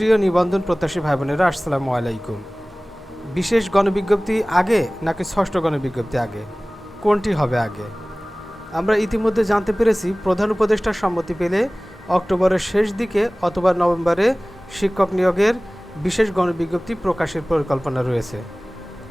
প্রিয় নিবন্ধন প্রত্যাশী ভাই বোনেরা আসসালামু আলাইকুম। বিশেষ গণবিজ্ঞপ্তি আগে নাকি ষষ্ঠ গণবিজ্ঞপ্তি আগে? কোনটি হবে আগে? আমরা ইতিমধ্যে জানতে পেরেছি, প্রধান উপদেষ্টার সম্মতি পেলে অক্টোবরের শেষ দিকে অথবা নভেম্বরে শিক্ষক নিয়োগের বিশেষ গণবিজ্ঞপ্তি প্রকাশের পরিকল্পনা রয়েছে।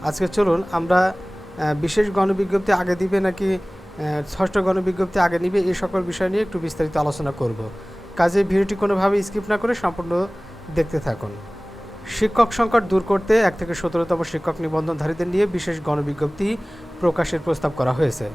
আজকে চলুন আমরা বিশেষ গণবিজ্ঞপ্তি আগে দিবে নাকি ষষ্ঠ গণবিজ্ঞপ্তি আগে নিবে এই সকল বিষয় নিয়ে একটু বিস্তারিত আলোচনা করব। কাজে ভিডিওটি কোনোভাবে স্কিপ না করে সম্পূর্ণ দেখতে থাকুন। শিক্ষক সংকট দূর করতে এক থেকে সতেরোতম শিক্ষক নিবন্ধনধারীদের নিয়ে বিশেষ গণবিজ্ঞপ্তি প্রকাশের প্রস্তাব করা হয়েছে।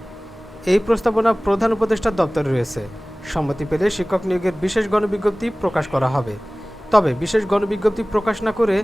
এই প্রস্তাবনা প্রধান উপদেষ্টার দপ্তরে রয়েছে। সম্মতি পেলে শিক্ষক নিয়োগের বিশেষ গণবিজ্ঞপ্তি প্রকাশ করা হবে। তবে বিশেষ গণবিজ্ঞপ্তি প্রকাশ না করে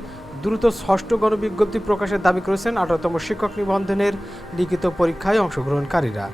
দ্রুত ষষ্ঠ গণবিজ্ঞপ্তি প্রকাশের দাবি করেছেন আঠারোতম শিক্ষক নিবন্ধনের লিখিত পরীক্ষায় অংশগ্রহণকারীরা।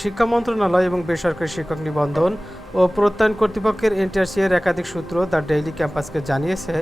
শিক্ষা মন্ত্রণালয় এবং বেসরকারি শিক্ষক নিবন্ধন ও প্রত্যয়ন কর্তৃপক্ষের এনটিআরসি এর একাধিক সূত্র দ্য ডেইলি ক্যাম্পাসকে জানিয়েছে,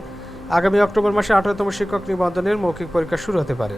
আগামী অক্টোবর মাসে আঠারোতম শিক্ষক নিবন্ধনের মৌখিক পরীক্ষা শুরু হতে পারে।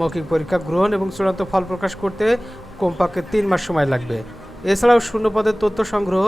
মৌখিক পরীক্ষা গ্রহণ এবং চূড়ান্ত ফল প্রকাশ করতে কমপক্ষে তিন মাস সময় লাগবে। এছাড়াও শূন্য পদের তথ্য সংগ্রহ,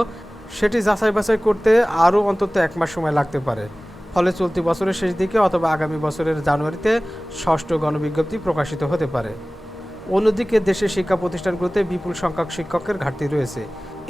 সেটি যাচাই বাছাই করতে আরও অন্তত এক মাস সময় লাগতে পারে। ফলে চলতি বছরের শেষ দিকে অথবা আগামী বছরের জানুয়ারিতে ষষ্ঠ গণবিজ্ঞপ্তি প্রকাশিত হতে পারে। অন্যদিকে দেশের শিক্ষা প্রতিষ্ঠানগুলোতে বিপুল সংখ্যক শিক্ষকের ঘাটতি রয়েছে।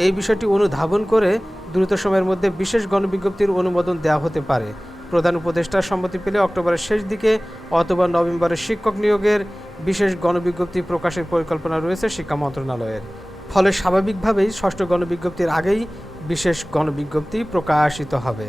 এই বিষয়টি অনুধাবন করে দ্রুত সময়ের মধ্যে বিশেষ গণবিজ্ঞপ্তির অনুমোদন দেওয়া হতে পারে। প্রধান উপদেষ্টার সম্মতি পেলে অক্টোবরের শেষ দিকে অথবা নভেম্বরের শিক্ষক নিয়োগের বিশেষ গণবিজ্ঞপ্তি প্রকাশের পরিকল্পনা রয়েছে শিক্ষা মন্ত্রণালয়ের। ফলে স্বাভাবিকভাবেই ষষ্ঠ গণবিজ্ঞপ্তির আগেই বিশেষ গণবিজ্ঞপ্তি প্রকাশিত হবে।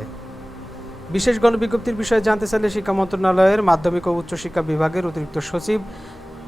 বিশেষ গণবিজ্ঞপ্তির বিষয়ে জানতে চাইলে শিক্ষা মন্ত্রণালয়ের মাধ্যমিক ও উচ্চশিক্ষা বিভাগের অতিরিক্ত সচিব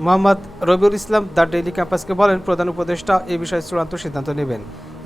মোহাম্মদ রবিউল ইসলাম দ্য ডেইলি ক্যাম্পাসকে বলেন, প্রধান উপদেষ্টা এ বিষয়ে চূড়ান্ত সিদ্ধান্ত নেবেন।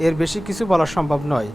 এর বেশি কিছু বলা সম্ভব নয়।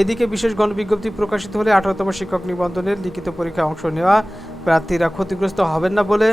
এদিকে বিশেষ গণবিজ্ঞপ্তি প্রকাশিত হলে আঠারোতম শিক্ষক নিবন্ধনের লিখিত পরীক্ষায় অংশ নেওয়া প্রার্থীরা ক্ষতিগ্রস্ত হবেন না বলে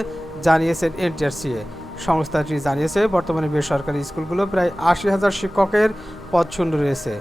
জানিয়েছেন এনটিআরসিএ সংস্থাটি জানিয়েছে, বর্তমানে বেসরকারি স্কুলগুলো প্রায় আশি হাজার শিক্ষকের পদ শূন্য রয়েছে।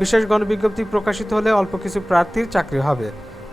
বিশেষ গণবিজ্ঞপ্তি প্রকাশিত হলে অল্প কিছু প্রার্থীর চাকরি হবে।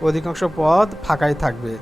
অধিকাংশ পদ ফাঁকাই থাকবে।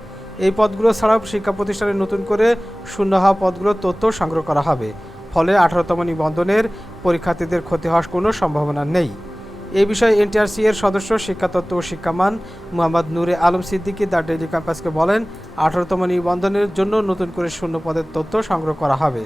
এই পদগুলো ছাড়াও শিক্ষা প্রতিষ্ঠানে নতুন করে শূন্য হওয়া পদগুলোর তথ্য সংগ্রহ করা হবে। ফলে আঠারোতম নিবন্ধনের পরীক্ষার্থীদের ক্ষতি হওয়ার কোনো সম্ভাবনা নেই। এই বিষয়ে এনটিআরসি এর সদস্য শিক্ষাতত্ত্ব ও শিক্ষামান মোহাম্মদ নূরে আলম সিদ্দিকী দ্য ডেইলি ক্যাম্পাসকে বলেন, আঠারোতম নিবন্ধনের জন্য নতুন করে শূন্য পদের তথ্য সংগ্রহ করা হবে।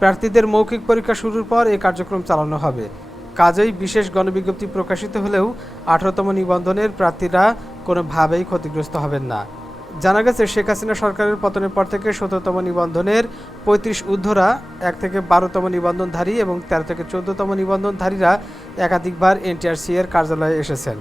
প্রার্থীদের মৌখিক পরীক্ষা শুরুর পর এই কার্যক্রম চালানো হবে। কাজেই বিশেষ গণবিজ্ঞপ্তি প্রকাশিত হলেও আঠারোতম নিবন্ধনের প্রার্থীরা কোনোভাবেই ক্ষতিগ্রস্ত হবেন না। জানা গেছে, শেখ হাসিনা সরকারের পতনের পর থেকে সতেরোতম নিবন্ধনের পঁয়ত্রিশ ঊর্ধ্বরা এক থেকে বারোতম নিবন্ধনধারী এবং তেরো থেকে চোদ্দতম নিবন্ধনধারীরা একাধিকবার এনটিআরসি এর কার্যালয়ে এসেছেন।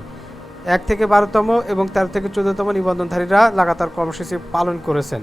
এক থেকে বারোতম এবং তেরো থেকে চোদ্দতম নিবন্ধনধারীরা লাগাতার কর্মসূচি পালন করেছেন।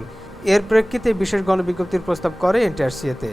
এর প্রেক্ষিতে বিশেষ গণবিজ্ঞপ্তির প্রস্তাব করে এনটিআরসিএতে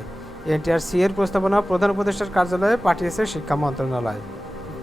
এনটিআরসি এর প্রস্তাবনা প্রধান উপদেষ্টার কার্যালয়ে পাঠিয়েছে শিক্ষা মন্ত্রণালয়।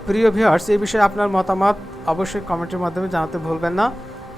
প্রিয় ভিউয়ার্স এই বিষয়ে আপনার মতামত অবশ্যই কমেন্টের মাধ্যমে জানাতে ভুলবেন না।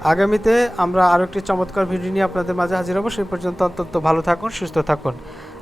আগামীতে আমরা আরও একটি চমৎকার ভিডিও নিয়ে আপনাদের মাঝে হাজির হব। সেই পর্যন্ত অত্যন্ত ভালো থাকুন, সুস্থ থাকুন।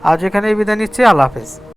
আজ এখানে বিদায় নিচ্ছি, আল্লাহ হাফেজ।